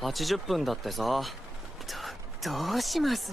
80分だってさ。どどうします？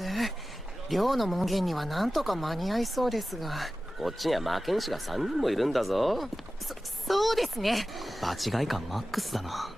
寮の門限にはなんとか間に合いそうですが。こっちには魔剣士が3人もいるんだぞ。そそうですね。場違い感マックスだな。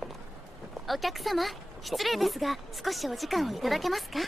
お客様失礼ですが少しお時間をいただけますか？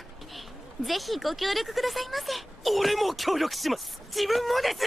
ぜひご協力くださいませ。俺も協力します。自分もです。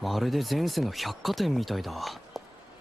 まるで前世の百貨店みたいだ。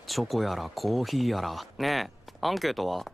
チョコやらコーヒーやら。ねえアンケートは？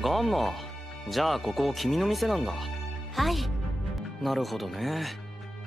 ガンマじゃあここ君の店なんだ。はい。なるほどね。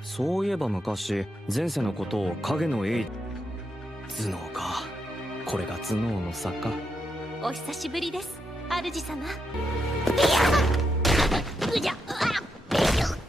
そういえば昔前世のことを影のエイ頭脳か。これが頭脳の差か。お久しぶりです主様いや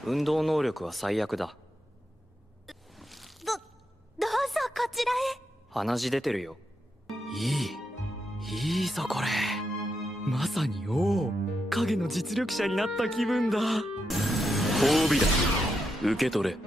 運動能力は最悪だ。どどうぞこちらへ。鼻血出てるよ。いいいいぞこれ。まさにおお影の実力者になった気分だ。褒美だ。受け取れ。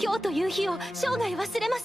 今日という日を生涯忘れま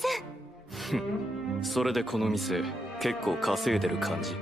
せん。それでこの店結構稼いでる感じ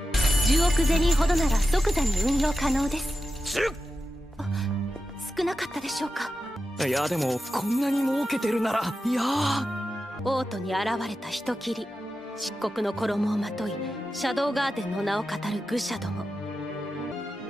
10億ゼニーほどなら即座に運用可能です。あ少なかったでしょうか？いやでもこんなに儲けてるなら。いや王都に現れた人斬り。漆黒の衣をまといシャドウガーデンの名を語る愚者ども。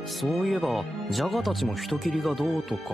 そういえばジャガたちも人斬りがどうとか。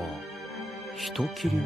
人斬り？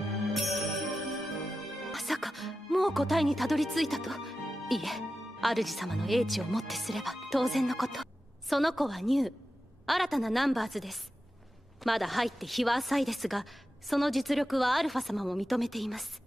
まさかもう答えにたどり着いたと。いえ主様の英知をもってすれば当然のことその子はニュー。新たなナンバーズです。まだ入って日は浅いですがその実力はアルファ様も認めています。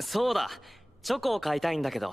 そうだ。チョコを買いたいんだけど。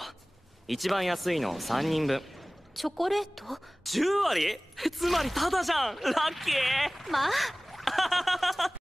一番安いの3人分。チョコレート？10割？つまりタダじゃん。ラッキー。まあ